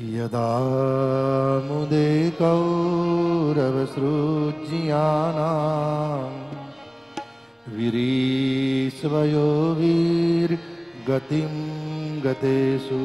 यदा मुदे कौरवसृज्यानां वीरीस्वयो वीर्गतिं गतेषु।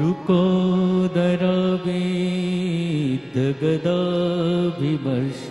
रुकोदरवेदगदाभिमर्श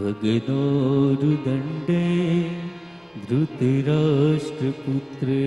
भगनोरुदण्डे ધૃતરાષ્ટ્રપુત્રે.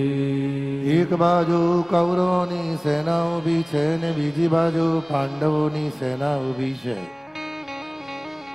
એક બાજુ કૌરવોની સેના ઊભી છે ને બીજી બાજુ પાંડવોની સેના ઊભી છે.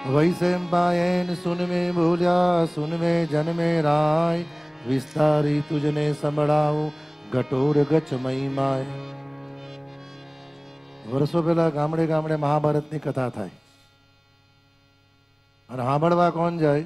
વૈસેમ્પાયન સુનમે બોલ્યા સુનમે જન્મે રાય, વિસ્તારી તુજને સંભળાવું, ગટોર ગચ મહિમાય વર્ષો પહેલા ગામડે ગામડે મહાભારતની કથા થાય. અને સાંભળવા કોણ જાય?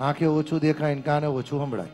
આંખે ઓછું દેખાય ને કાને ઓછું સંભળાય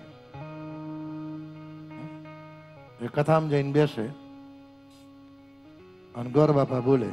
એ કથામાં જઈને બેસે અને ગોર બાપા બોલે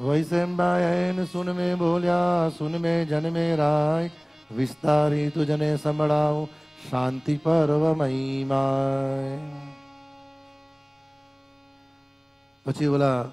વૈસેમ્બાયન સુન મે બોલ્યા સુન મે જન્મે રાય વિસ્તારી તુજને સંભળાવ શાંતિ પર્વ મહિમાય પછી ઓલા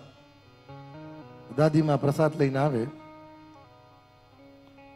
દાદીમાં પ્રસાદ લઈને આવે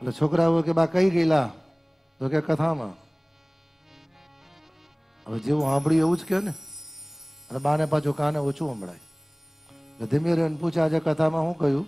એટલે છોકરાઓ કે બા કઈ ગયેલા? તો કે કથામાં. હવે જેવું સાંભળ્યું એવું જ કે ને. અને બાને પાછું કાને ઓછું સંભળાય. ધીમે રહીને પૂછે, આજે કથામાં શું કહ્યું?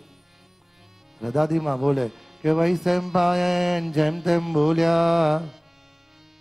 એટલે દાદીમાં બોલે, કે વૈસેમ પાયન જેમ તેમ બોલ્યા.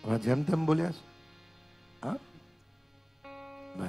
હવે જેમ તેમ બોલ્યા છે. હા? ભાઈ.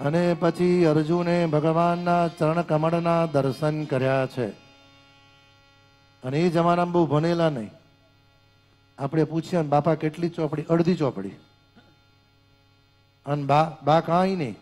અને પછી અર્જુને ભગવાનના ચરણ કમળના દર્શન કર્યા છે. અને એ જમાનામાં બહુ ભણેલા નહીં. આપણે પૂછીએ ને બાપા કેટલી ચોપડી? અડધી ચોપડી. અને બા બા કાંઈ નહીં.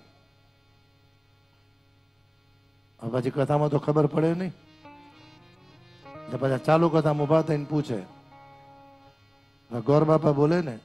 પછી કથામાં તો ખબર પડે નહીં. એટલે પછી ચાલુ કથામાં ઊભા થઈને પૂછે. ગોર બાપા બોલે ને,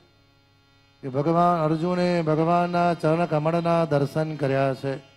કે ભગવાન અર્જુને ભગવાનના ચરણ કમળના દર્શન કર્યા છે.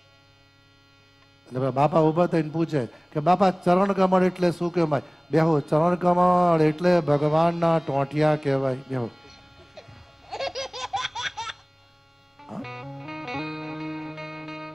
એટલે બાપા ઊભા થઈને પૂછે કે, બાપા, ચરણ કમળ એટલે શું કહેવાય? બેહો, ચરણ કમળ એટલે ભગવાનના ટોંટિયા કહેવાય. બેહો.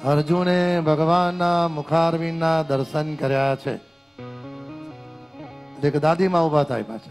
અર્જુને ભગવાનના મુખારવિંદના દર્શન કર્યા છે. એટલે કે દાદીમાં ઊભા થાય પાછા.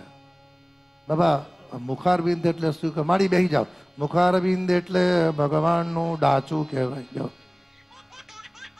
બાબા મુખારવિંદ એટલે શું કે માડી બેહી જાઓ. મુખારવિંદ એટલે ભગવાનનું ડાચું કહેવાય. જાઓ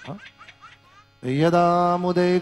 યદા મુદે मुदे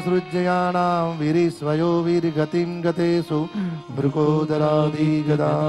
સૃજ્યાણામ विरिस्वयो વીરગતિમ गतेषु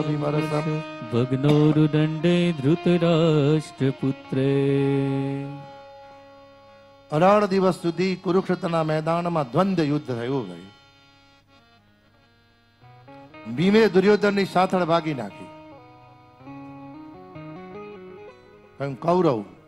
વિમરસમ ભગ્નોરુદંડે ધૃતરાષ્ટ્રપુત્રે અઢાર દિવસ સુધી કુરુક્ષેત્રના મેદાનમાં દ્વંદ યુદ્ધ થયું ગયું ભીમે દુર્યોધનની સાથળ ભાગી નાખી કૌરવ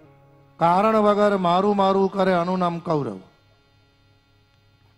કારણ વગર મારું મારું કરે આનું નામ કૌરવ.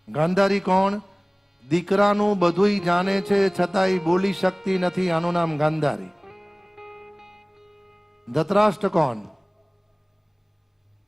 ગાંધારી કોણ? દીકરાનું બધુંય જાણે છે, છતાંય બોલી શકતી નથી આનું નામ ગાંધારી. ધતરાષ્ટ્ર કોણ?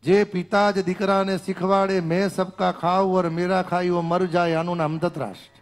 જે પિતા જ દીકરાને શીખવાડે, મેં સબકા ખાવ ઓર મેરા ખાઈ ઓ મર જાય આનું નામ ધતરાષ્ટ્ર?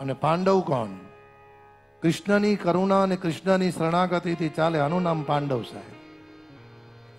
અને પાંડવ કોણ? કૃષ્ણની કરુણા અને કૃષ્ણની શરણાગતિથી ચાલે. આનું નામ પાંડવ સાહેબ.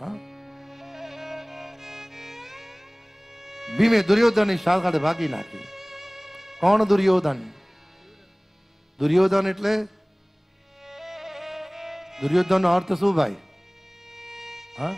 હા? ભીમે દુર્યોધનની શાખાડે ભાગી નાખી. કોણ દુર્યોધન? દુર્યોધન એટલે? દુર્યોધનનો અર્થ શું ભાઈ? હા?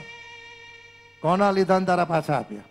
કોના લીધા તારા પાછા આપ્યા?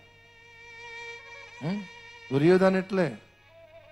દુર્યોધન એટલે,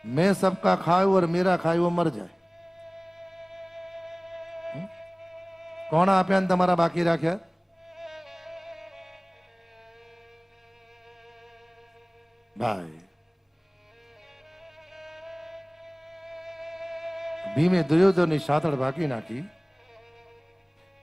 મેં સબકા ખાયું ઓર મેરા ખાયું મર જાય. કોણ આપ્યા ને તમારા બાકી રાખ્યા? ભાઈ. ભીમે દુર્યોધનની સાતળ ભાગી નાખી.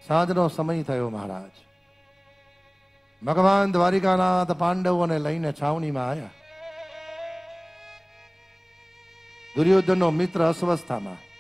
સાંજનો સમય થયો મહારાજ. ભગવાન દ્વારિકાનાથ પાંડવોને લઈને છાવણીમાં આવ્યા દુર્યોધનનો મિત્ર અસ્વસ્થામાં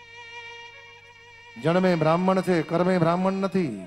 જન્મે બ્રાહ્મણ છે, કર્મે બ્રાહ્મણ નથી.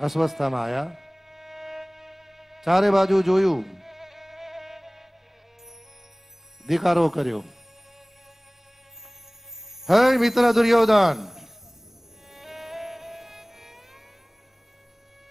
અસ્વસ્થામાં આવ્યા ચારે બાજુ જોયું. દીકારો કર્યો. હે મિત્ર દુર્યોધન!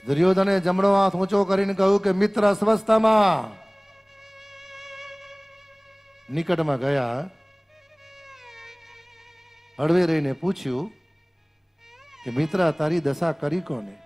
દુર્યોધને જમણો હાથ ઊંચો કરીને કહ્યું કે મિત્ર, અસ્વસ્થામાં. નિકટમાં ગયા. હળવે રહીને પૂછ્યું કે, મિત્ર, તારી દશા કરી કોને?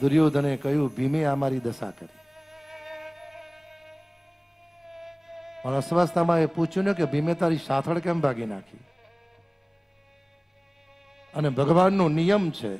દુર્યોધને કહ્યું, ભીમે આ મારી દશા કરી. પણ અસ્વસ્થામાં એ પૂછ્યું ને કે, ભીમે, તારી સાથળ કેમ ભાગી નાખી? અને ભગવાનનો નિયમ છે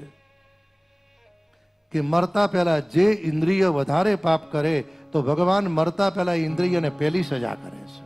કે, મરતા પહેલા જે ઇન્દ્રિય વધારે પાપ કરે તો ભગવાન મરતા પહેલા ઇન્દ્રિયને પહેલી સજા કરે છે.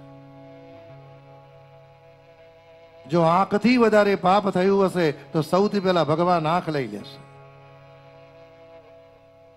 જો આંખથી વધારે પાપ થયું હશે, તો સૌથી પહેલા ભગવાન આંખ લઈ લેશે.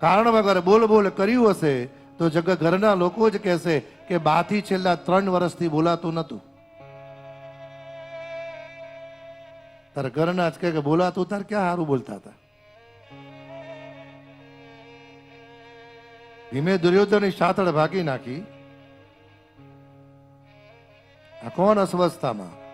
કારણ વગર બોલ બોલ કર્યું હશે, તો જગ ઘરના લોકો જ કહેશે કે બાથી છેલ્લા ત્રણ વર્ષથી બોલાતું નતું તાર ઘરના જ કે બોલાતું, તાર ક્યાં સારું બોલતા હતા? ધીમે દુર્યોધનની સાથળ ભાગી નાખી. આ કોણ અસ્વસ્થામાં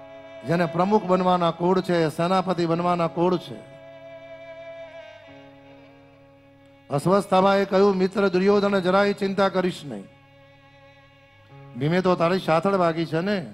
જેને પ્રમુખ બનવાના કોડ છે, સેનાપતિ બનવાના કોડ છે. અસ્વસ્થામાં એ કહ્યું, મિત્ર દુર્યોધન જરાય ચિંતા કરીશ નહીં. ભીમે તો તારી સાથળ ભાગી છે ને?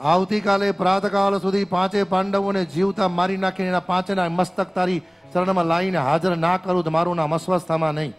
આવતીકાલે પ્રાતકાળ સુધી પાંચે પાંડવોને જીવતા મારી નાખીને એના પાંચેના મસ્તક તારી ચરણમાં લાવીને હાજર ના કરું તો મારું નામ અસ્વસ્થામાં નહીં.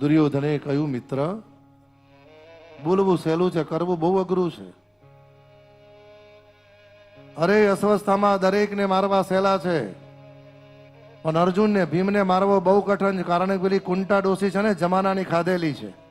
દુર્યોધને કહ્યું, મિત્ર, બોલવું સહેલું છે, કરવું બહુ અઘરું છે. અરે, અસ્વસ્થામાં દરેકને મારવા સહેલા છે. પણ અર્જુનને ભીમને મારવો બહુ કઠણ છે, કારણ કે પેલી કુંટા ડોસી છે ને, જમાનાની ખાધેલી છે.